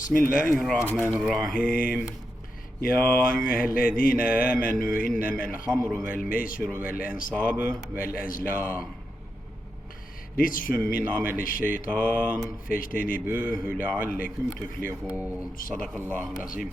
Bismillahirrahmanirrahim. Ya eyyühellezine amenü innemel hamru vel meysiru vel ensabu vel ezlam. Ritsüm min ameli şeytan fectenibühü lealleküm tüflihun. Sadakallahu lazim.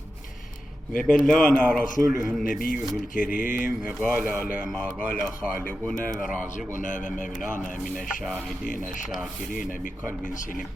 Ve bellana rasulühün nebiyyühül kerim ve gâle alâ mâ gâle hâliguna ve râziguna ve mevlana mineşşâhidîne şâkirîne bi kalbin selim.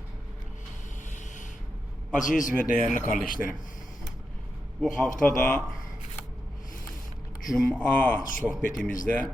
Aziz ve değerli kardeşlerim, bu hafta da Cuma sohbetimizde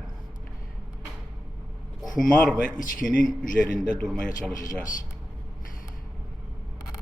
kumar ve içkinin üzerinde durmaya çalışacağız.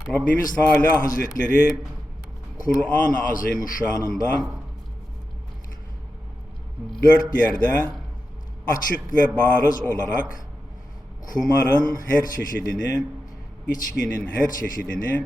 Rabbimiz Teala Hazretleri Kur'an-ı Azimuşşan'ında dört yerde açık ve bariz olarak kumarın her çeşidini, içkinin her çeşidini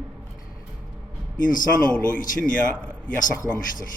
insanoğlu için ya, yasaklamıştır.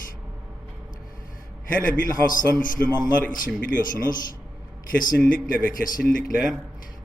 Hele bilhassa Müslümanlar için biliyorsunuz kesinlikle ve kesinlikle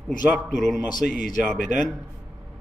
uzak durulması icap eden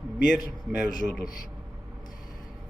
bir mevzudur.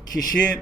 Kişi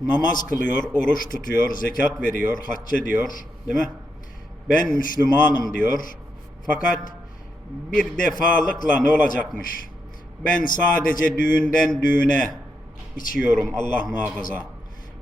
namaz kılıyor, oruç tutuyor, zekat veriyor, hac ediyor, değil mi? Ben Müslümanım diyor. Fakat bir defalıkla ne olacakmış? Ben sadece düğünden düğüne içiyorum Allah muhafaza.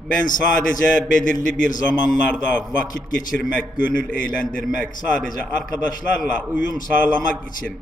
Ben sadece belirli bir zamanlarda vakit geçirmek, gönül eğlendirmek, sadece arkadaşlarla uyum sağlamak için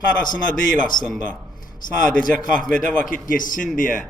parasına değil aslında. Sadece kahvede vakit geçsin diye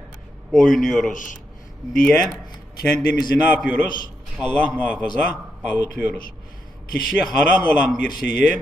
oynuyoruz diye kendimizi ne yapıyoruz? Allah muhafaza avutuyoruz. Kişi haram olan bir şeyi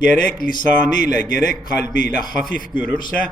gerek lisanıyla gerek kalbiyle hafif görürse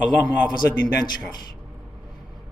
Allah muhafaza dinden çıkar.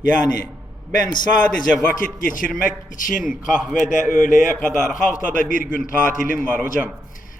Yani ben sadece vakit geçirmek için kahvede öğleye kadar haftada bir gün tatilim var hocam.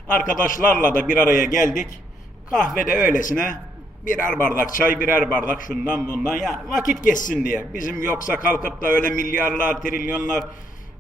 Arkadaşlarla da bir araya geldik. Kahvede öylesine birer bardak çay, birer bardak şundan bundan. Yani vakit geçsin diye. Bizim yoksa kalkıp da öyle milyarlar, trilyonlar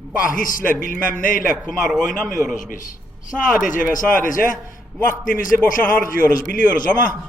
bahisle bilmem neyle kumar oynamıyoruz biz. Sadece ve sadece vaktimizi boşa harcıyoruz biliyoruz ama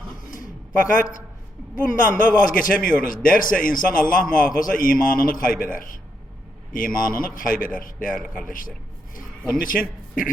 fakat bundan da vazgeçemiyoruz derse insan Allah muhafaza imanını kaybeder. İmanını kaybeder değerli kardeşlerim. Onun için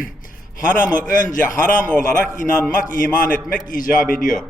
haramı önce haram olarak inanmak, iman etmek icap ediyor.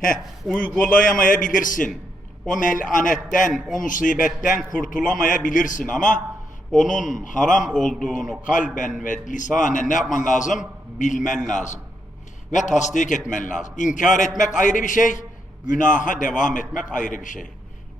He, uygulayamayabilirsin. O melanetten, o musibetten kurtulamayabilirsin ama onun haram olduğunu kalben ve lisanen ne yapman lazım? Bilmen lazım. Ve tasdik etmen lazım. İnkar etmek ayrı bir şey, günaha devam etmek ayrı bir şey.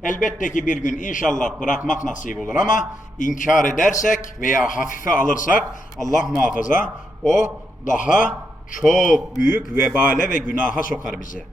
Elbette ki bir gün inşallah bırakmak nasip olur ama inkar edersek veya hafife alırsak Allah muhafaza o daha çok büyük vebale ve günaha sokar bizi.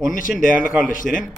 Onun için değerli kardeşlerim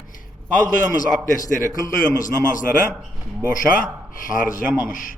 aldığımız abdestleri, kıldığımız namazları boşa harcamamış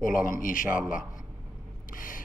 olalım inşallah.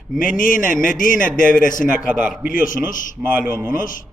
Menine, Medine devresine kadar biliyorsunuz, malumunuz,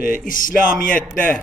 e, İslamiyet'te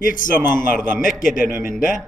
ilk zamanlarda Mekke döneminde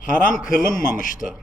haram kılınmamıştı.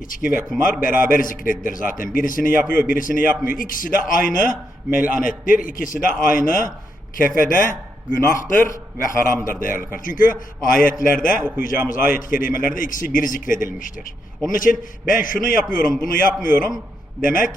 İçki ve kumar beraber zikredilir zaten. Birisini yapıyor, birisini yapmıyor. İkisi de aynı melanettir. İkisi de aynı kefede günahtır ve haramdır değerli kardeşler. Çünkü ayetlerde okuyacağımız ayet-i kerimelerde ikisi bir zikredilmiştir. Onun için ben şunu yapıyorum, bunu yapmıyorum demek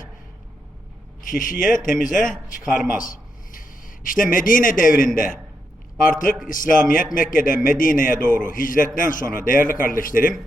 kişiye temize çıkarmaz. İşte Medine devrinde artık İslamiyet Mekke'den Medine'ye doğru hicretten sonra değerli kardeşlerim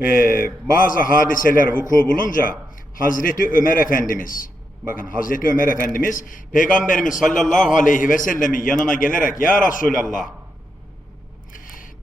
e, bazı hadiseler vuku bulunca Hazreti Ömer Efendimiz bakın Hazreti Ömer Efendimiz Peygamberimiz sallallahu aleyhi ve sellemin yanına gelerek Ya Resulallah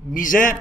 bize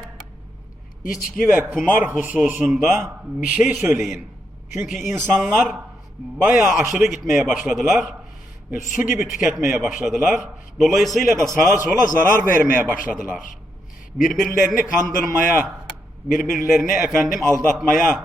içki ve kumar hususunda bir şey söyleyin. Çünkü insanlar bayağı aşırı gitmeye başladılar e, su gibi tüketmeye başladılar. Dolayısıyla da sağa sola zarar vermeye başladılar. Birbirlerini kandırmaya, birbirlerini efendim aldatmaya,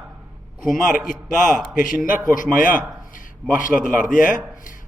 kumar, iddia peşinde koşmaya başladılar diye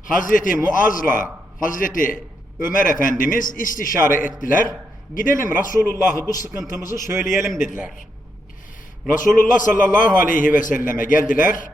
Hazreti Muaz'la Hazreti Ömer Efendimiz istişare ettiler. Gidelim Resulullah'ı bu sıkıntımızı söyleyelim dediler. Resulullah sallallahu aleyhi ve selleme geldiler.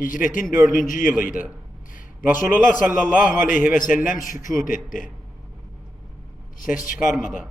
Hicretin dördüncü yılıydı. Resulullah sallallahu aleyhi ve sellem sükut etti. Ses çıkarmadı.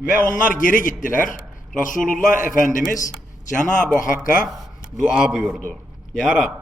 Ve onlar geri gittiler. Resulullah Efendimiz Cenab-ı Hakk'a dua buyurdu. Ya Rab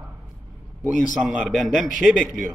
bu insanlar benden bir şey bekliyor.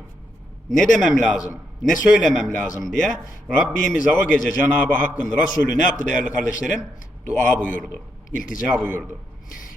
Ne demem lazım? Ne söylemem lazım diye Rabbimize o gece Cenab-ı Hakk'ın Resulü ne yaptı değerli kardeşlerim? Dua buyurdu. İltica buyurdu.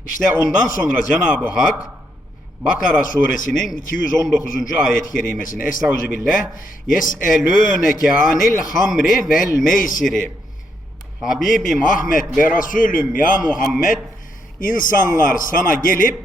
İşte ondan sonra Cenab-ı Hak Bakara suresinin 219. ayet-i kerimesini Estağfirullah Yes'elûneke anil hamri vel meysiri Habibim Ahmet ve Resulüm ya Muhammed insanlar sana gelip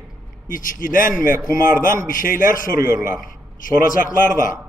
içkiden ve kumardan bir şeyler soruyorlar. Soracaklar da.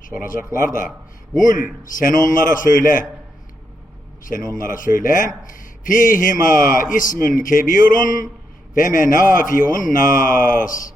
Soracaklar da. Kul sen onlara söyle. Sen onlara söyle. Fihima ismün kebirun ve menafiun nas.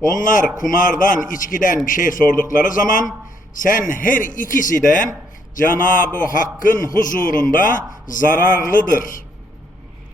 Onlar kumardan, içkiden bir şey sordukları zaman sen her ikisi de Cenab-ı Hakk'ın huzurunda zararlıdır.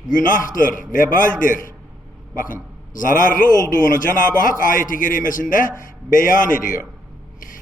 Günahtır, vebaldir. Bakın zararlı olduğunu Cenab-ı Hak ayeti kerimesinde beyan ediyor.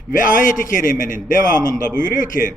Ve ayeti kerimenin devamında buyuruyor ki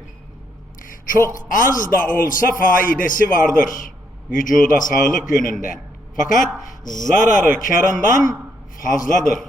çok az da olsa faidesi vardır vücuda sağlık yönünden. Fakat zararı karından fazladır.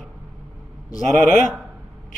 Zararı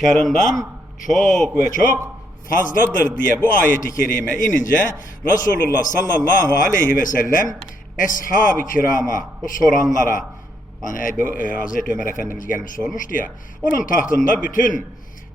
karından çok ve çok fazladır diye bu ayeti kerime inince Resulullah sallallahu aleyhi ve sellem eshab-ı kirama, o soranlara hani e, Hazreti Ömer Efendimiz gelmiş sormuştu ya onun tahtında bütün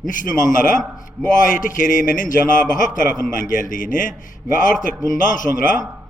Müslümanlara bu ayeti kerimenin Cenab-ı Hak tarafından geldiğini ve artık bundan sonra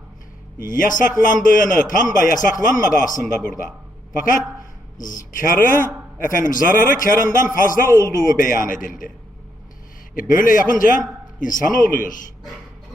yasaklandığını tam da yasaklanmadı aslında burada. Fakat karı efendim zararı karından fazla olduğu beyan edildi. E böyle yapınca insan oluyoruz.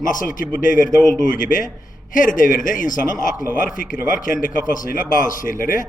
Nasıl ki bu devirde olduğu gibi her devirde insanın aklı var, fikri var, kendi kafasıyla bazı şeyleri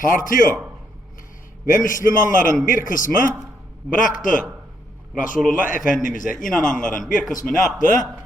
tartıyor. Ve Müslümanların bir kısmı bıraktı. Resulullah Efendimiz'e inananların bir kısmı ne yaptı?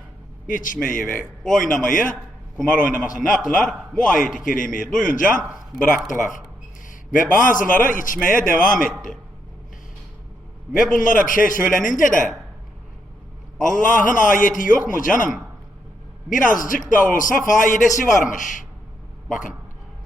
İçmeyi ve oynamayı, kumar oynamasını ne yaptılar? Bu ayeti kerimeyi duyunca bıraktılar. Ve bazıları içmeye devam etti. Ve bunlara bir şey söylenince de Allah'ın ayeti yok mu canım? Birazcık da olsa faidesi varmış. Bakın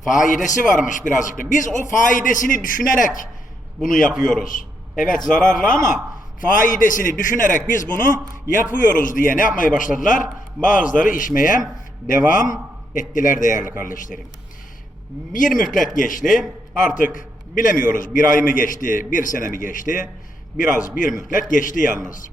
faidesi varmış birazcık da. Biz o faidesini düşünerek bunu yapıyoruz. Evet zararlı ama faidesini düşünerek biz bunu yapıyoruz diye ne yapmaya başladılar? Bazıları içmeye devam ettiler değerli kardeşlerim. Bir müddet geçti. Artık bilemiyoruz bir ay mı geçti, bir sene mi geçti. Biraz bir müddet geçti yalnız.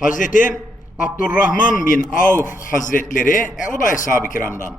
Hazreti Abdurrahman bin Avf Hazretleri, e, o da Eshab-ı Kiram'dan.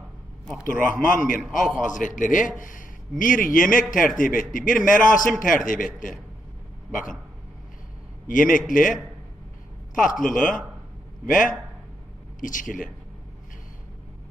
Abdurrahman bin Avf Hazretleri bir yemek tertip etti, bir merasim tertip etti. Bakın, yemekli, tatlılı ve içkili.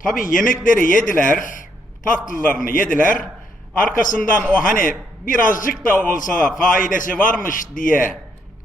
Tabi yemekleri yediler, tatlılarını yediler. Arkasından o hani birazcık da olsa faidesi varmış diye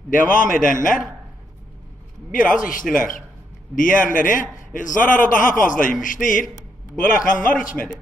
devam edenler biraz içtiler. Diğerleri e, zararı daha fazlaymış değil, bırakanlar içmedi.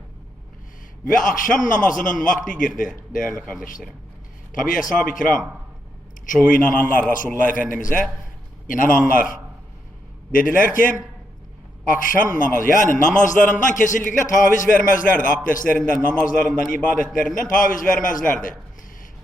Ve akşam namazının vakti girdi değerli kardeşlerim. Tabi eshab-ı kiram, çoğu inananlar Resulullah Efendimiz'e, inananlar dediler ki akşam namaz yani namazlarından kesinlikle taviz vermezlerdi. Abdestlerinden, namazlarından, ibadetlerinden taviz vermezlerdi.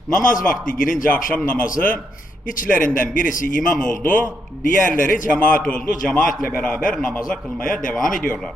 Namaz vakti girince akşam namazı içlerinden birisi imam oldu, diğerleri cemaat oldu. Cemaatle beraber namaza kılmaya devam ediyorlar.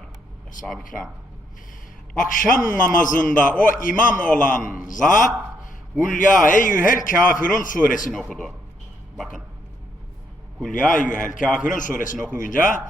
Kiram. Akşam namazında o imam olan zat Kul ya eyyühel kafirun suresini okudu. Bakın. Kul ya eyyühel kafirun suresini okuyunca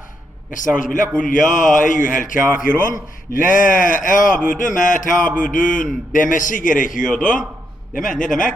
Estağfirullah. Kul ya eyyühel kafirun la a'budu ma ta'budun demesi gerekiyordu. Değil mi? Ne demek?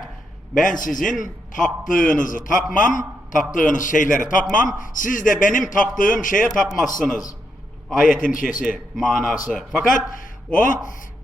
Ben sizin taptığınızı tapmam, taptığınız şeyleri tapmam. Siz de benim taptığım şeye tapmazsınız. Ayetin şeysi, manası. Fakat o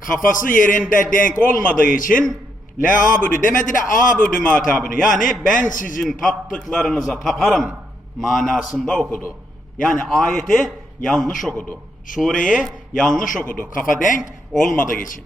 kafası yerinde denk olmadığı için la abudu demedi de abudu ma ta'budu. Yani ben sizin taptıklarınıza taparım manasında okudu. Yani ayeti yanlış okudu. Sureyi yanlış okudu. Kafa denk olmadığı için.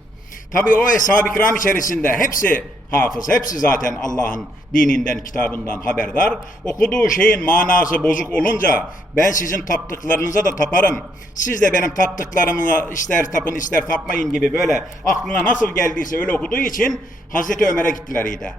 Tabi o Eshab-ı Kiram içerisinde hepsi hafız, hepsi zaten Allah'ın dininden, kitabından haberdar. Okuduğu şeyin manası bozuk olunca ben sizin taptıklarınıza da taparım. Siz de benim taptıklarımı ister tapın ister tapmayın gibi böyle aklına nasıl geldiyse öyle okuduğu için Hazreti Ömer'e gittiler de.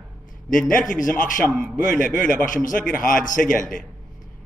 Dediler ki bizim akşam böyle böyle başımıza bir hadise geldi.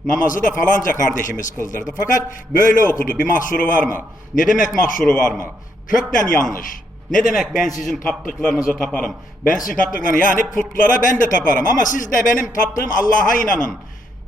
Namazı da falanca kardeşimiz kıldırdı. Fakat böyle okudu. Bir mahsuru var mı? Ne demek mahsuru var mı? Kökten yanlış. Ne demek ben sizin taptıklarınıza taparım? Ben sizin taptıklarını yani putlara ben de taparım ama siz de benim taptığım Allah'a inanın.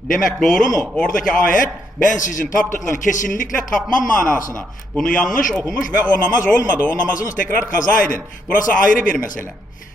Demek doğru mu? Oradaki ayet ben sizin taptıklarını kesinlikle tapmam manasına. Bunu yanlış okumuş ve o namaz olmadı. O namazınız tekrar kaza edin. Burası ayrı bir mesele.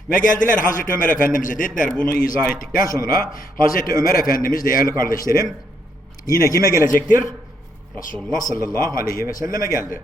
Ve geldiler Hazreti Ömer Efendimiz'e dediler bunu izah ettikten sonra Hazreti Ömer Efendimiz değerli kardeşlerim yine kime gelecektir? Resulullah sallallahu aleyhi ve selleme geldi.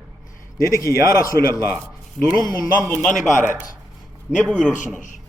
Dedi ki ya Resulallah durum bundan bundan ibaret. Ne buyurursunuz?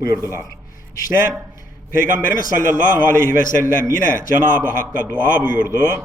Buyurdular. İşte Peygamberimiz sallallahu aleyhi ve sellem yine Cenab-ı Hakk'a dua buyurdu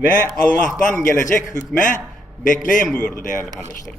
ve Allah'tan gelecek hükme bekleyin buyurdu değerli kardeşlerim.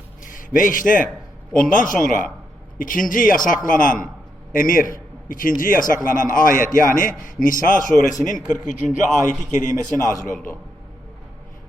Ve işte ondan sonra ikinci yasaklanan emir, ikinci yasaklanan ayet yani Nisa suresinin 43. ayeti kerimesi nazil oldu.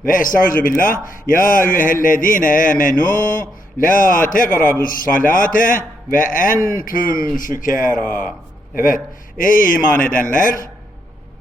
Ve estaizu billah ya eyyühellezine amenu la tegrabus salate ve entüm sükera. Evet ey iman edenler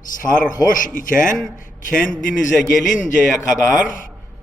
sarhoş iken kendinize gelinceye kadar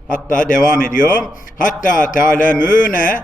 hatta devam ediyor hatta talemüne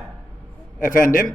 efendim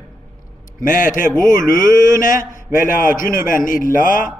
me tegulune ve la cünüben illa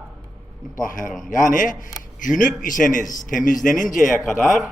mutahherun. Yani cünüp iseniz temizleninceye kadar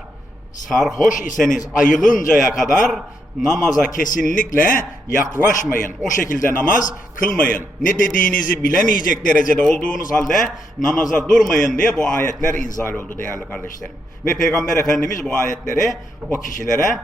sarhoş iseniz ayılıncaya kadar namaza kesinlikle yaklaşmayın. O şekilde namaz kılmayın. Ne dediğinizi bilemeyecek derecede olduğunuz halde namaza durmayın diye bu ayetler inzal oldu değerli kardeşlerim. Ve Peygamber Efendimiz bu ayetleri o kişilere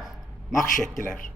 nakşettiler.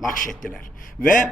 Nakşettiler. Ve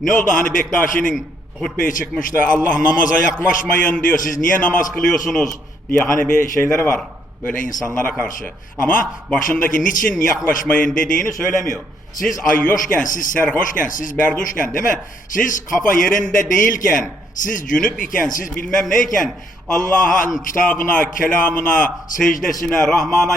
ne oldu hani Bektaşi'nin hutbeyi çıkmış da Allah namaza yaklaşmayın diyor. Siz niye namaz kılıyorsunuz diye hani bir şeyleri var böyle insanlara karşı. Ama başındaki niçin yaklaşmayın dediğini söylemiyor. Siz ayyoşken, siz serhoşken, siz berduşken değil mi? Siz kafa yerinde değilken, siz cünüp iken, siz bilmem neyken Allah'ın kitabına, kelamına, secdesine, Rahman'a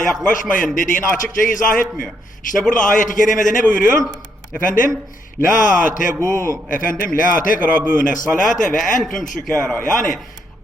yaklaşmayın dediğini açıkça izah etmiyor. İşte burada ayeti kerimede ne buyuruyor? Efendim la tegu efendim la tegrabune salate ve entüm sükara. Yani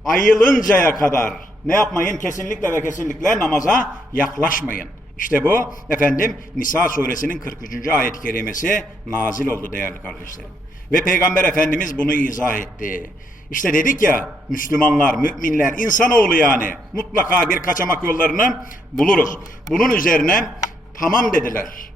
ayılıncaya kadar ne yapmayın? Kesinlikle ve kesinlikle namaza yaklaşmayın. İşte bu efendim Nisa suresinin 43. ayet-i kerimesi nazil oldu değerli kardeşlerim. Ve Peygamber Efendimiz bunu izah etti. İşte dedik ya Müslümanlar, müminler, insanoğlu yani mutlaka bir kaçamak yollarını buluruz. Bunun üzerine tamam dediler.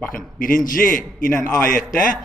Bakın birinci inen ayette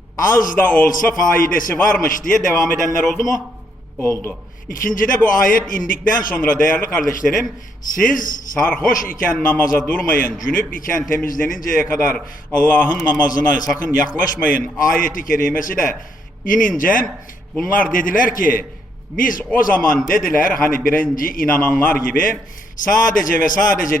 az da olsa faidesi varmış diye devam edenler oldu mu? Oldu. İkincide bu ayet indikten sonra değerli kardeşlerim siz sarhoş iken namaza durmayın, cünüp iken temizleninceye kadar Allah'ın namazına sakın yaklaşmayın ayeti kerimesi de inince bunlar dediler ki biz o zaman dediler hani birinci inananlar gibi sadece ve sadece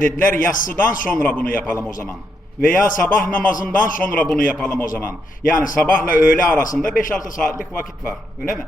dediler yassıdan sonra bunu yapalım o zaman veya sabah namazından sonra bunu yapalım o zaman. Yani sabahla öğle arasında 5-6 saatlik vakit var. Öyle mi?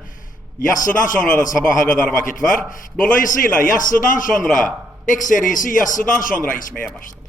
Yassıdan sonra da sabaha kadar vakit var. Dolayısıyla yassıdan sonra ekserisi yassıdan sonra içmeye başladı.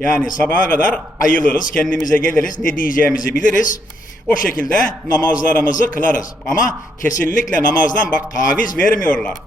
Yani sabaha kadar ayılırız, kendimize geliriz, ne diyeceğimizi biliriz. O şekilde namazlarımızı kılarız. Ama kesinlikle namazdan bak taviz vermiyorlar.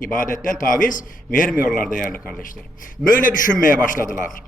İbadetten taviz vermiyorlar değerli kardeşlerim. Böyle düşünmeye başladılar.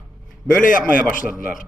Böyle yapmaya başladılar.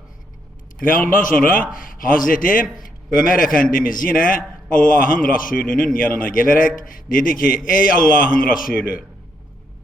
Ve ondan sonra Hazreti Ömer Efendimiz yine Allah'ın Resulü'nün yanına gelerek dedi ki ey Allah'ın Resulü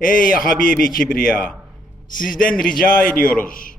ey Habibi Kibriya sizden rica ediyoruz.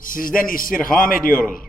Sizden istirham ediyoruz.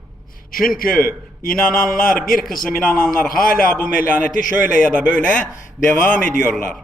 Çünkü inananlar bir kısım inananlar hala bu melaneti şöyle ya da böyle devam ediyorlar.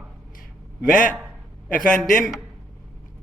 Ve efendim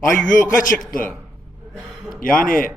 ayyuka çıktı. Yani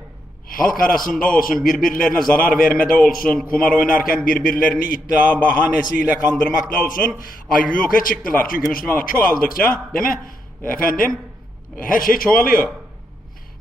halk arasında olsun, birbirlerine zarar vermede olsun, kumar oynarken birbirlerini iddia bahanesiyle kandırmakla olsun, ayyuka çıktılar. Çünkü Müslümanlar çoğaldıkça, değil mi? Efendim, her şey çoğalıyor.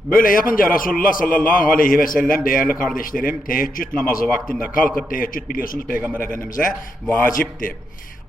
Böyle yapınca Resulullah sallallahu aleyhi ve sellem değerli kardeşlerim teheccüd namazı vaktinde kalkıp teheccüd biliyorsunuz Peygamber Efendimiz'e vacipti.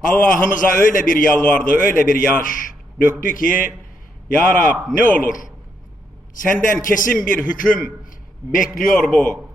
Allah'ımıza öyle bir yalvardı, öyle bir yaş döktü ki Ya Rab ne olur senden kesin bir hüküm bekliyor bu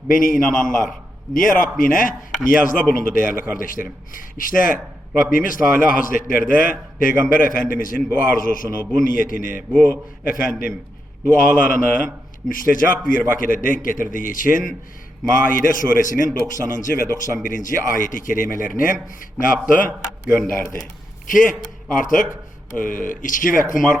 beni inananlar diye Rabbine niyazda bulundu değerli kardeşlerim. İşte Rabbimiz Teala Hazretleri de Peygamber Efendimizin bu arzusunu, bu niyetini, bu efendim dualarını müstecap bir vakide denk getirdiği için Maide suresinin 90. ve 91. ayeti kerimelerini ne yaptı? Gönderdi. Ki artık e, içki ve kumar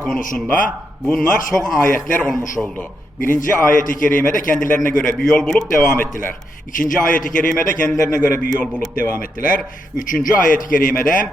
konusunda bunlar son ayetler olmuş oldu. Birinci ayeti kerimede kendilerine göre bir yol bulup devam ettiler. İkinci ayeti kerimede kendilerine göre bir yol bulup devam ettiler. Üçüncü ayeti kerimede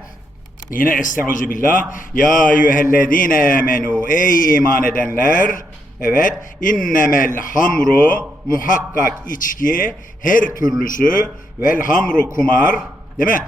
yine estaizu billah ya eyyühellezine emenu ey iman edenler evet innemel hamru muhakkak içki her türlüsü vel hamru kumar değil mi?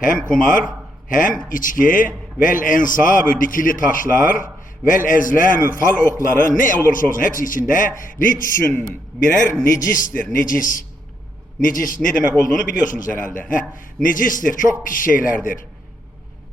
Hem kumar hem içki vel ensabı dikili taşlar vel ezlamü fal okları ne olursa olsun hepsi içinde ritsün birer necistir. Necis. Necis ne demek olduğunu biliyorsunuz herhalde. Heh. Necistir. Çok pis şeylerdir.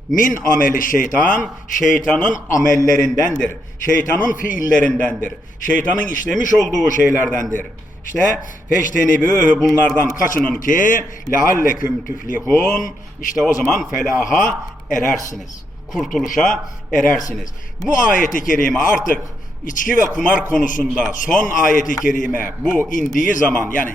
Min ameli şeytan, şeytanın amellerindendir. Şeytanın fiillerindendir. Şeytanın işlemiş olduğu şeylerdendir. İşte feştenibühü bunlardan kaçının ki lealleküm tüflihun işte o zaman felaha erersiniz. Kurtuluşa erersiniz. Bu ayeti kerime artık içki ve kumar konusunda son ayeti kerime bu indiği zaman yani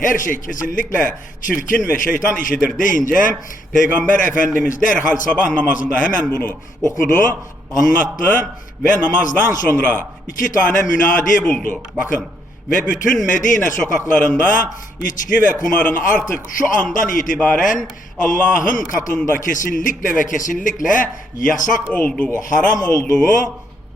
her şey kesinlikle çirkin ve şeytan işidir deyince Peygamber Efendimiz derhal sabah namazında hemen bunu okudu, anlattı ve namazdan sonra iki tane münadi buldu. Bakın ve bütün Medine sokaklarında içki ve kumarın artık şu andan itibaren Allah'ın katında kesinlikle ve kesinlikle yasak olduğu, haram olduğu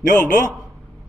ne oldu?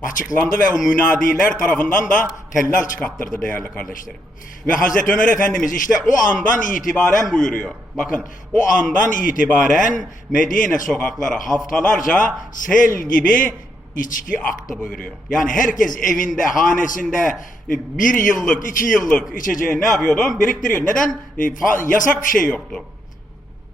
Açıklandı ve o münadiler tarafından da tellal çıkarttırdı değerli kardeşlerim. Ve Hazreti Ömer Efendimiz işte o andan itibaren buyuruyor. Bakın o andan itibaren Medine sokakları haftalarca sel gibi içki aktı buyuruyor. Yani herkes evinde, hanesinde e, bir yıllık, iki yıllık içeceği ne yapıyordu? Biriktiriyor. Neden? E, yasak bir şey yoktu.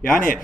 Yani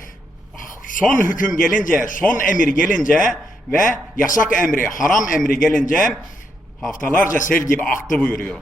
son hüküm gelince, son emir gelince ve yasak emri, haram emri gelince haftalarca sel gibi aktı buyuruyor.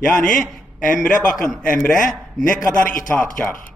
Yani emre bakın, emre ne kadar itaatkar.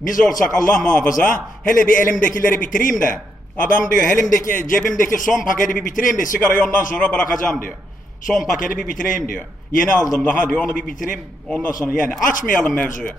Biz olsak Allah muhafaza hele bir elimdekileri bitireyim de Adam diyor elimdeki cebimdeki son paketi bir bitireyim de sigarayı ondan sonra bırakacağım diyor. Son paketi bir bitireyim diyor. Yeni aldım daha diyor onu bir bitireyim ondan sonra yani açmayalım mevzuyu.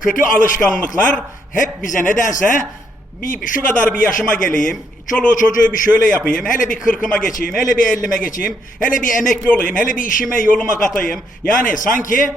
Kötü alışkanlıklar hep bize nedense bir şu kadar bir yaşıma geleyim, çoluğu çocuğu bir şöyle yapayım, hele bir kırkıma geçeyim, hele bir ellime geçeyim, hele bir emekli olayım, hele bir işime yoluma katayım. Yani sanki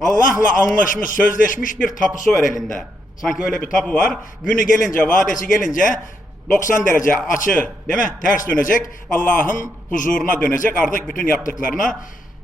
Allah'la anlaşmış, sözleşmiş bir tapusu var elinde. Sanki öyle bir tapu var. Günü gelince, vadesi gelince 90 derece açı değil mi? Ters dönecek. Allah'ın huzuruna dönecek. Artık bütün yaptıklarını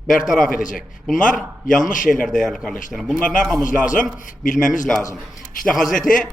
bertaraf edecek. Bunlar yanlış şeyler değerli kardeşlerim. Bunlar ne yapmamız lazım? Bilmemiz lazım. İşte Hazreti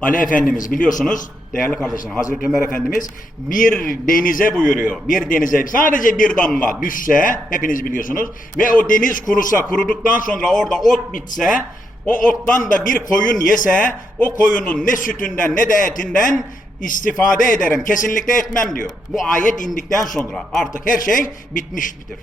Ali Efendimiz biliyorsunuz değerli kardeşlerim Hazreti Ömer Efendimiz bir denize buyuruyor. Bir denize sadece bir damla düşse hepiniz biliyorsunuz ve o deniz kurusa kuruduktan sonra orada ot bitse o ottan da bir koyun yese o koyunun ne sütünden ne de etinden istifade ederim. Kesinlikle etmem diyor. Bu ayet indikten sonra artık her şey bitmiştir.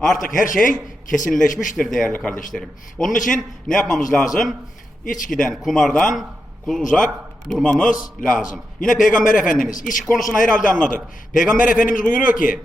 Artık her şey kesinleşmiştir değerli kardeşlerim. Onun için ne yapmamız lazım? İçkiden, kumardan uzak durmamız lazım. Yine Peygamber Efendimiz, iç konusunu herhalde anladık. Peygamber Efendimiz buyuruyor ki,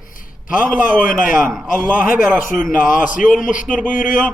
tavla oynayan Allah'a ve Resulüne asi olmuştur buyuruyor.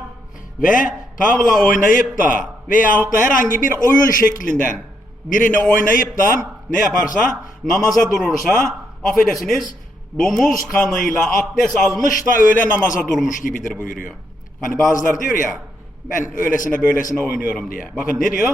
Ve tavla oynayıp da veyahut da herhangi bir oyun şeklinden birini oynayıp da ne yaparsa namaza durursa affedersiniz domuz kanıyla abdest almış da öyle namaza durmuş gibidir buyuruyor. Hani bazılar diyor ya ben öylesine böylesine oynuyorum diye. Bakın ne diyor?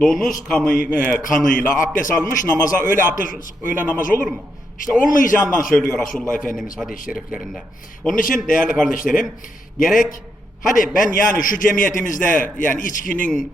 Domuz kanı, e, kanıyla abdest almış namaza öyle abdest öyle namaz olur mu? İşte olmayacağından söylüyor Resulullah Efendimiz hadis-i şeriflerinde. Onun için değerli kardeşlerim gerek hadi ben yani şu cemiyetimizde yani içkinin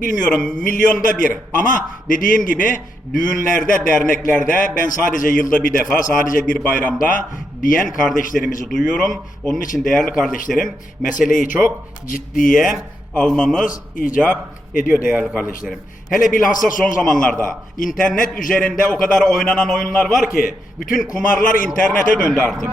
bilmiyorum milyonda bir ama dediğim gibi düğünlerde, derneklerde ben sadece yılda bir defa, sadece bir bayramda diyen kardeşlerimizi duyuyorum. Onun için değerli kardeşlerim meseleyi çok ciddiye almamız icap ediyor değerli kardeşlerim. Hele bilhassa son zamanlarda internet üzerinde o kadar oynanan oyunlar var ki bütün kumarlar internete döndü artık.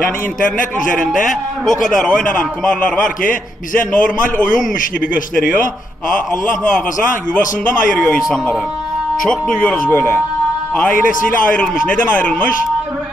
Yani internet üzerinde o kadar oynanan kumarlar var ki bize normal oyunmuş gibi gösteriyor. Allah muhafaza yuvasından ayırıyor insanları. Çok duyuyoruz böyle. Ailesiyle ayrılmış. Neden ayrılmış?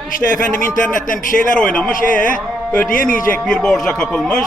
İşte efendim internetten bir şeyler oynamış. E ödeyemeyecek bir borca kapılmış.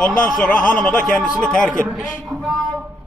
Ondan sonra hanımı da kendisini terk etmiş.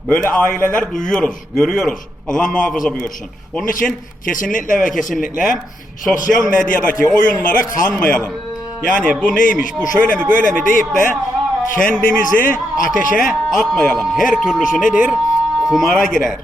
Böyle aileler duyuyoruz, görüyoruz. Allah muhafaza buyursun. Onun için kesinlikle ve kesinlikle sosyal medyadaki oyunlara kanmayalım. Yani bu neymiş, bu şöyle mi böyle mi deyip de kendimizi ateşe atmayalım. Her türlüsü nedir? Kumara girer.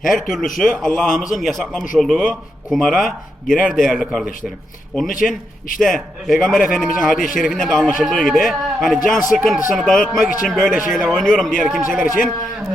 Her türlüsü Allah'ımızın yasaklamış olduğu kumara girer değerli kardeşlerim. Onun için işte Peygamber Efendimizin hadis-i şerifinden de anlaşıldığı gibi hani can sıkıntısını dağıtmak için böyle şeyler oynuyorum diğer kimseler için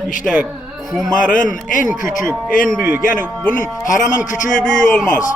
işte kumarın en küçük, en büyük yani bunun haramın küçüğü büyüğü olmaz.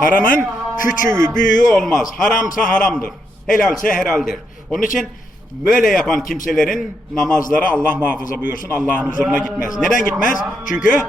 Haramın küçüğü büyüğü olmaz. Haramsa haramdır. Helalse helaldir. Onun için böyle yapan kimselerin namazları Allah muhafaza buyursun Allah'ın huzuruna gitmez. Neden gitmez? Çünkü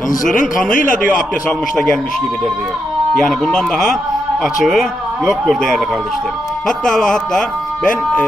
hınzırın kanıyla diyor abdest almış da gelmiş gibidir diyor. Yani bundan daha açığı yoktur değerli kardeşlerim. Hatta ve hatta ben e,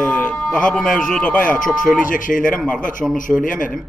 daha bu mevzuda bayağı çok söyleyecek şeylerim var da çoğunu söyleyemedim.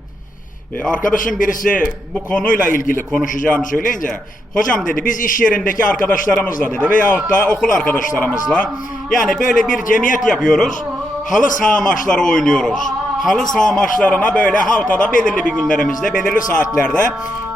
E, Arkadaşım birisi bu konuyla ilgili konuşacağımı söyleyince hocam dedi biz iş yerindeki arkadaşlarımızla dedi veyahut da okul arkadaşlarımızla yani böyle bir cemiyet yapıyoruz. Halı saha maçları oynuyoruz. Halı saha maçlarına böyle haftada belirli bir günlerimizde belirli saatlerde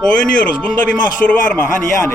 oynuyoruz. Bunda bir mahsur var mı? Hani yani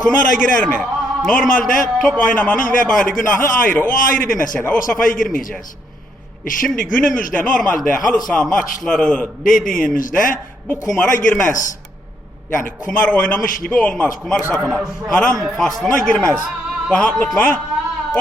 kumara girer mi? Normalde top oynamanın vebali günahı ayrı. O ayrı bir mesele. O safhaya girmeyeceğiz. E şimdi günümüzde normalde halı saha maçları dediğimizde bu kumara girmez. Yani kumar oynamış gibi olmaz. Kumar safına. Haram faslına girmez. Rahatlıkla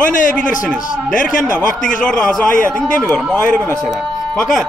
oynayabilirsiniz. Derken de vaktiniz orada hazaya edin demiyorum. O ayrı bir mesele. Fakat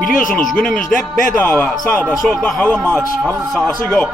biliyorsunuz günümüzde bedava sağda solda halı maç, halı sahası yok.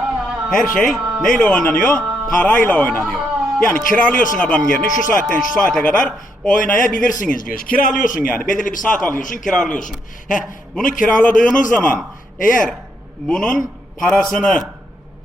Her şey neyle oynanıyor? Parayla oynanıyor. Yani kiralıyorsun adam yerini şu saatten şu saate kadar oynayabilirsiniz diyoruz. Kiralıyorsun yani. Belirli bir saat alıyorsun, kiralıyorsun. Heh, bunu kiraladığımız zaman eğer bunun parasını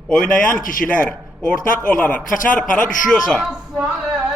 oynayan kişiler ortak olarak kaçar para düşüyorsa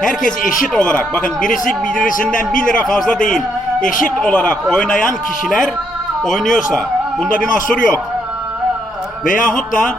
herkes eşit olarak bakın birisi birisinden 1 lira fazla değil eşit olarak oynayan kişiler oynuyorsa bunda bir mahsur yok. Veyahut da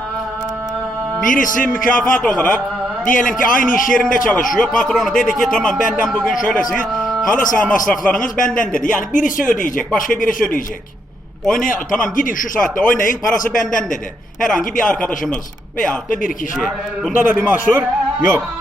birisi mükafat olarak diyelim ki aynı iş yerinde çalışıyor. Patronu dedi ki tamam benden bugün şöylesiniz. Halı saha masraflarınız benden dedi. Yani birisi ödeyecek. Başka birisi ödeyecek. Oynay tamam gidin şu saatte oynayın parası benden dedi. Herhangi bir arkadaşımız veyahut da bir kişi. Bunda da bir mahsur yok.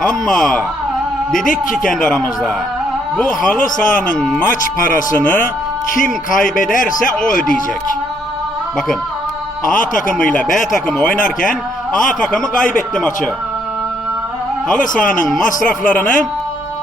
Ama dedik ki kendi aramızda bu halı sahanın maç parasını kim kaybederse o ödeyecek. Bakın A takımıyla B takımı oynarken A takımı kaybetti maçı. Halı sahanın masraflarını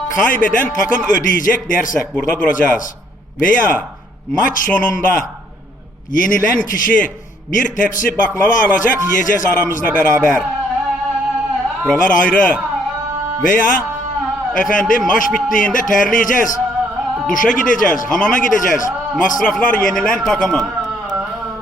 kaybeden takım ödeyecek dersek burada duracağız. Veya maç sonunda yenilen kişi bir tepsi baklava alacak yiyeceğiz aramızda beraber. Buralar ayrı. Veya efendim maç bittiğinde terleyeceğiz. Duşa gideceğiz, hamama gideceğiz. Masraflar yenilen takımın.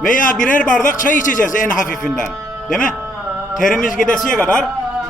Veya birer bardak çay içeceğiz en hafifinden. Değil mi? Terimiz gidesiye kadar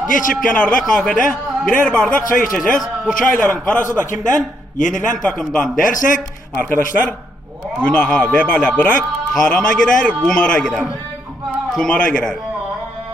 geçip kenarda kahvede birer bardak çay içeceğiz. Bu çayların parası da kimden? Yenilen takımdan dersek arkadaşlar günaha, vebale bırak harama girer, kumara girer. Kumara girer.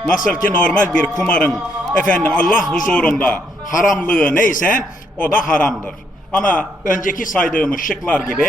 Nasıl ki normal bir kumarın efendim Allah huzurunda haramlığı neyse o da haramdır. Ama önceki saydığımız şıklar gibi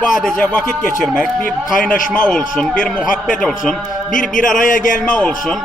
sadece vakit geçirmek, bir kaynaşma olsun, bir muhabbet olsun, bir bir araya gelme olsun.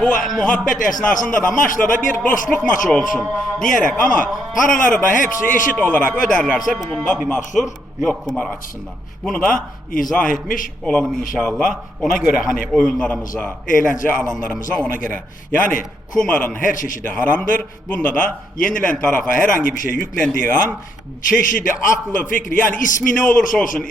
Bu muhabbet esnasında da maçta da bir dostluk maçı olsun diyerek ama paraları da hepsi eşit olarak öderlerse bunda bir mahsur yok kumar açısından. Bunu da izah etmiş olalım inşallah. Ona göre hani oyunlarımıza, eğlence alanlarımıza ona göre. Yani kumarın her çeşidi haramdır. Bunda da yenilen tarafa herhangi bir şey yüklendiği an çeşidi, aklı, fikri yani ismi ne olursa olsun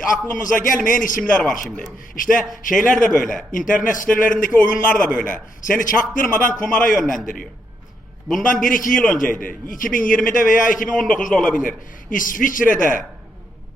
aklımıza gelmeyen isimler var şimdi. İşte şeyler de böyle. İnternet sitelerindeki oyunlar da böyle. Seni çaktırmadan kumara yönlendiriyor. Bundan 1-2 yıl önceydi. 2020'de veya 2019'da olabilir. İsviçre'de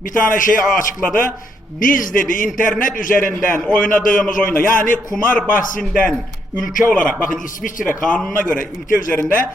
bir tane şey açıkladı. Biz dedi internet üzerinden oynadığımız oyunda yani kumar bahsinden ülke olarak bakın İsviçre kanununa göre ülke üzerinde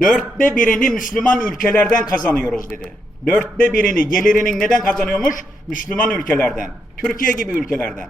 dörtte birini Müslüman ülkelerden kazanıyoruz dedi. Dörtte birini gelirinin neden kazanıyormuş? Müslüman ülkelerden. Türkiye gibi ülkelerden.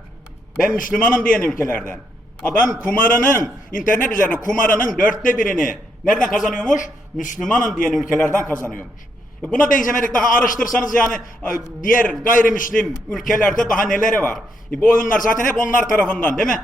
Ben Müslümanım diyen ülkelerden. Adam kumarının, internet üzerine kumarının dörtte birini nereden kazanıyormuş? Müslümanım diyen ülkelerden kazanıyormuş. E Buna benzemedik daha araştırsanız yani e, diğer gayrimüslim ülkelerde daha neleri var. E bu oyunlar zaten hep onlar tarafından değil mi?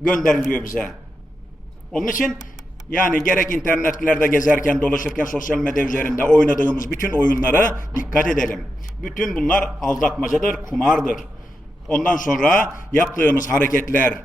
Gönderiliyor bize. Onun için yani gerek internetlerde gezerken, dolaşırken sosyal medya üzerinde oynadığımız bütün oyunlara dikkat edelim. Bütün bunlar aldatmacadır, kumardır. Ondan sonra yaptığımız hareketler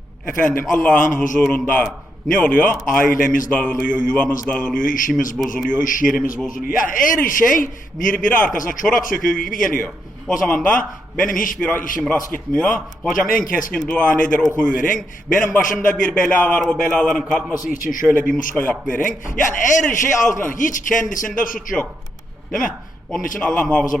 efendim Allah'ın huzurunda ne oluyor? Ailemiz dağılıyor, yuvamız dağılıyor, işimiz bozuluyor, iş yerimiz bozuluyor. Yani her şey birbiri arkasına çorap söküğü gibi geliyor. O zaman da benim hiçbir işim rast gitmiyor. Hocam en keskin dua nedir okuyuverin. Benim başımda bir bela var o belaların kalkması için şöyle bir muska yap verin. Yani her şey altına. Hiç kendisinde suç yok. Değil mi? Onun için Allah muhafaza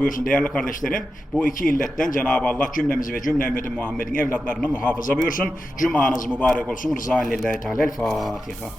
buyursun değerli kardeşlerim. Bu iki illetten Cenab-ı Allah cümlemizi ve cümle ümmeti Muhammed'in evlatlarını muhafaza buyursun. Cumanız mübarek olsun. Rıza lillahi teala. Fatiha.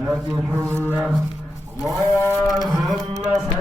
Allahümme